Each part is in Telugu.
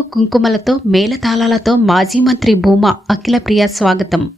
కుంకుమలతో మేళతాళాలతో మాజీ మంత్రి భూమా అఖిలప్రియ స్వాగతం.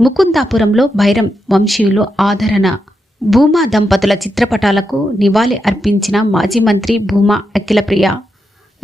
ముకుందాపురంలో భైరం వంశీయులు ఆదరణ. భూమా దంపతుల చిత్రపటాలకు నివాళి అర్పించిన మాజీ మంత్రి భూమా అఖిలప్రియ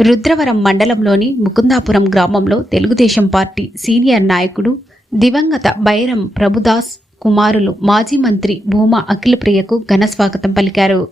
రుద్రవరం మండలంలోని ముకుందాపురం గ్రామంలో తెలుగుదేశం పార్టీ సీనియర్ నాయకుడు దివంగత భైరం ప్రభుదాస్ కుమారులు మాజీ మంత్రి భూమా అఖిలప్రియకు ఘన స్వాగతం పలికారు.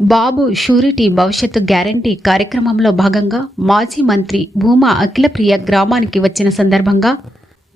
బాబు షూరిటీ భవిష్యత్తు గ్యారంటీ కార్యక్రమంలో భాగంగా మాజీ మంత్రి భూమా అఖిలప్రియ గ్రామానికి వచ్చిన సందర్భంగా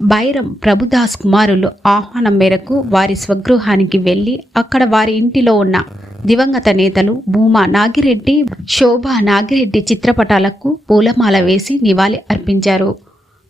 బైరం ప్రభుదాస్ కుమారులు ఆహ్వానం మేరకు వారి స్వగృహానికి వెళ్ళి అక్కడ వారి ఇంటిలో ఉన్న దివంగత నేతలు భూమా నాగిరెడ్డి శోభా నాగిరెడ్డి చిత్రపటాలకు పూలమాల వేసి నివాళి అర్పించారు.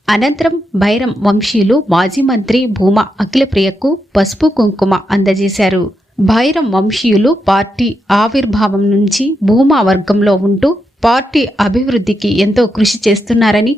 అనంతరం బైరం వంశీయులు మాజీ మంత్రి భూమా అఖిలప్రియకు పసుపు కుంకుమ అందజేశారు. భైరం వంశీయులు పార్టీ ఆవిర్భావం నుంచి భూమా వర్గంలో ఉంటూ పార్టీ అభివృద్ధికి ఎంతో కృషి చేస్తున్నారని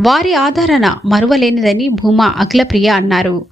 వారి ఆదరణ మరువలేనిదని భూమా అఖిలప్రియ అన్నారు.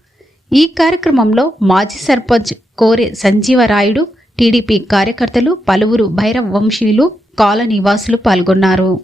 ఈ కార్యక్రమంలో మాజీ సర్పంచ్ కోరె సంజీవరాయుడు టీడీపీ కార్యకర్తలు పలువురు భైరవ వంశీయులు కాలనీవాసులు పాల్గొన్నారు.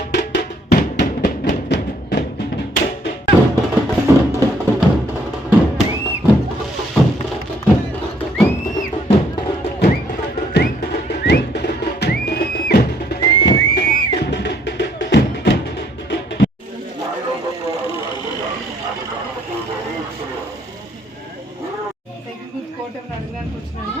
సైకిల్ గుర్తు కోట అడగడానికి వచ్చినాను.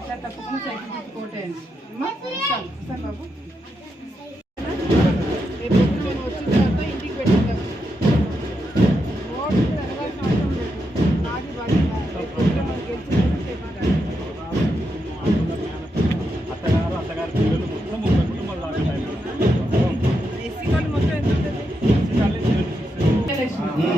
ఇట్లా తప్పకుండా సైకిల్ గుర్తు కోట అండి సార్ ఇస్తాను ఇస్తాను బాబు.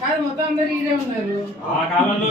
కాదు మొత్తం అందరు ఈడే ఉన్నారు. ఆ కాలంలో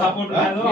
సపోర్ట్ లేదు.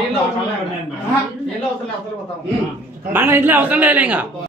మన ఇంట్లో అవసరం లేదు ఇంకా.